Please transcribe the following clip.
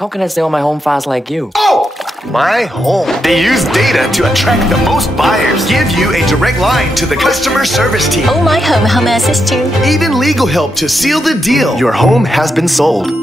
How can I sell my home fast like you? Oh! My Home. They use data to attract the most buyers. Give you a direct line to the customer service team. Oh My Home, how may I assist you? Even legal help to seal the deal. Your home has been sold.